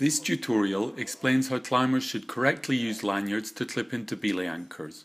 This tutorial explains how climbers should correctly use lanyards to clip into belay anchors.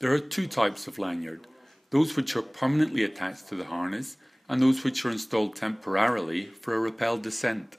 There are two types of lanyard, those which are permanently attached to the harness and those which are installed temporarily for a rappel descent.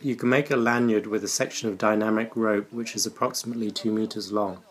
You can make a lanyard with a section of dynamic rope which is approximately 2 meters long.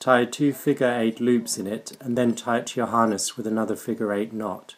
Tie two figure 8 loops in it and then tie it to your harness with another figure 8 knot.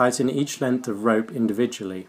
Tighten each length of rope individually.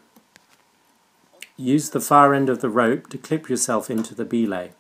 Use the far end of the rope to clip yourself into the belay.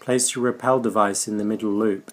Place your rappel device in the middle loop.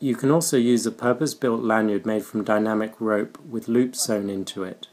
You can also use a purpose-built lanyard made from dynamic rope with loops sewn into it.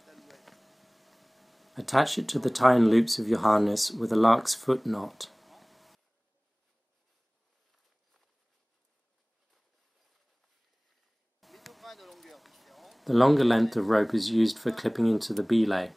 Attach it to the tie-in loops of your harness with a lark's foot knot. The longer length of rope is used for clipping into the belay.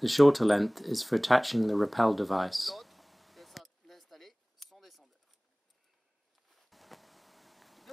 The shorter length is for attaching the rappel device.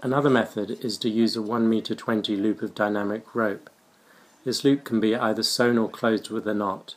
Another method is to use a 1 meter 20 loop of dynamic rope. This loop can be either sewn or closed with a knot.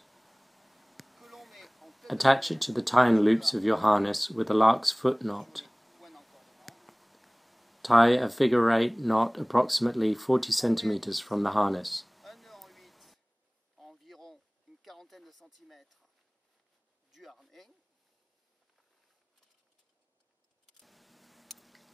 Attach it to the tie-in loops of your harness with a lark's foot knot. Tie a figure eight knot approximately 40 centimeters from the harness.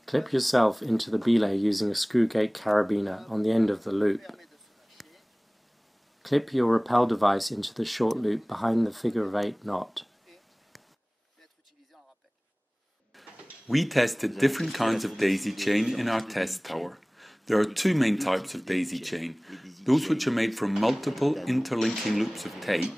Clip yourself into the belay using a screw gate carabiner on the end of the loop. Clip your rappel device into the short loop behind the figure of eight knot. We tested different kinds of daisy chain in our test tower. There are two main types of daisy chain, those which are made from multiple interlinking loops of tape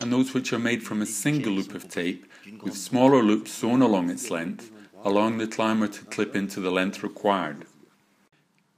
and those which are made from a single loop of tape with smaller loops sewn along its length, allowing the climber to clip into the length required.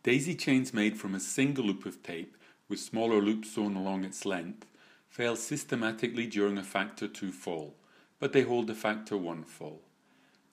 Daisy chains made from a single loop of tape with smaller loops sewn along its length fail systematically during a factor 2 fall, but they hold a factor 1 fall.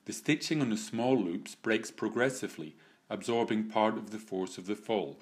The stitching on the small loops breaks progressively, absorbing part of the force of the fall.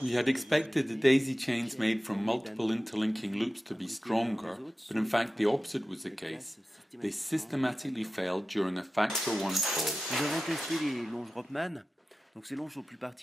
We had expected the daisy chains made from multiple interlinking loops to be stronger, but in fact the opposite was the case. They systematically failed during a factor 1 fall.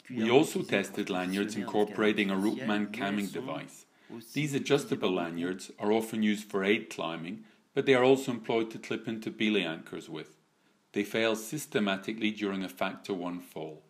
We also tested lanyards incorporating a ropeman camming device. These adjustable lanyards are often used for aid climbing but they are also employed to clip into belay anchors with. They fail systematically during a factor 1 fall.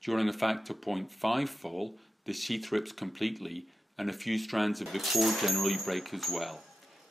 During a factor 0.5 fall, the sheath rips completely and a few strands of the cord generally break as well.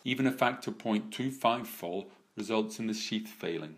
Even a factor 0.25 fall results in the sheath failing.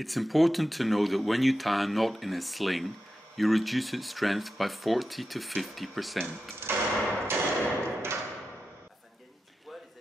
It's important to know that when you tie a knot in a sling, you reduce its strength by 40 to 50%.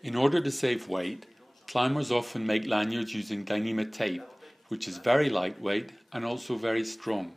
In order to save weight, climbers often make lanyards using Dyneema tape, which is very lightweight and also very strong.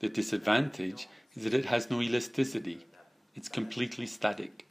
The disadvantage is that it has no elasticity. It's completely static.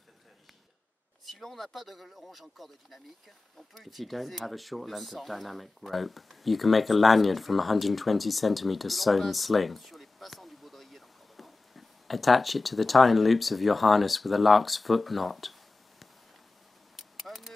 If you don't have a short length of dynamic rope, you can make a lanyard from a 120 cm sewn sling. Attach it to the tie-in loops of your harness with a lark's foot knot.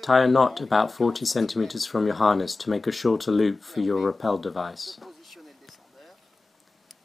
Tie a knot about 40 cm from your harness to make a shorter loop for your rappel device.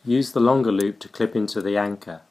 Use the longer loop to clip into the anchor.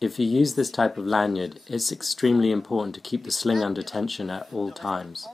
If you use this type of lanyard, it's extremely important to keep the sling under tension at all times.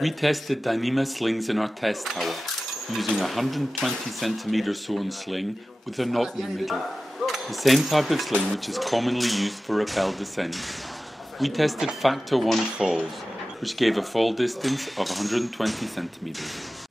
We tested Dyneema slings in our test tower, using a 120 cm sewn sling with a knot in the middle, the same type of sling which is commonly used for rappel descents. We tested factor 1 falls, which gave a fall distance of 120 cm.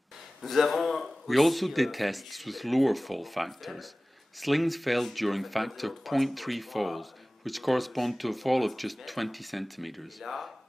We also did tests with lower fall factors, Slings failed during factor 0.3 falls, which correspond to a fall of just 20 centimeters.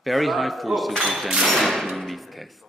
Very high forces were generated during these tests.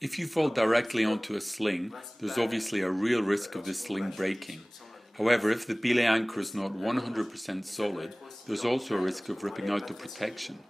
If you fall directly onto a sling, there's obviously a real risk of the sling breaking. However, if the belay anchor is not 100% solid, there's also a risk of ripping out the protection.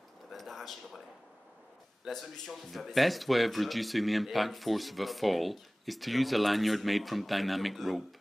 The best way of reducing the impact force of a fall is to use a lanyard made from dynamic rope.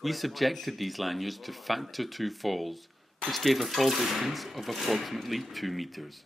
We subjected these lanyards to factor 2 falls, which gave a fall distance of approximately 2 meters.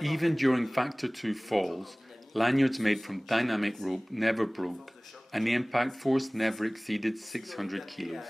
Even during factor 2 falls, lanyards made from dynamic rope never broke, and the impact force never exceeded 600 kilos.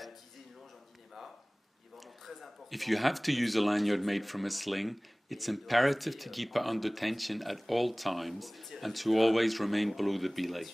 If you have to use a lanyard made from a sling, it's imperative to keep it under tension at all times and to always remain below the belay.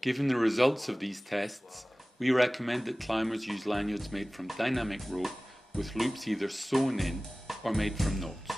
Given the results of these tests, we recommend that climbers use lanyards made from dynamic rope with loops either sewn in or made from knots.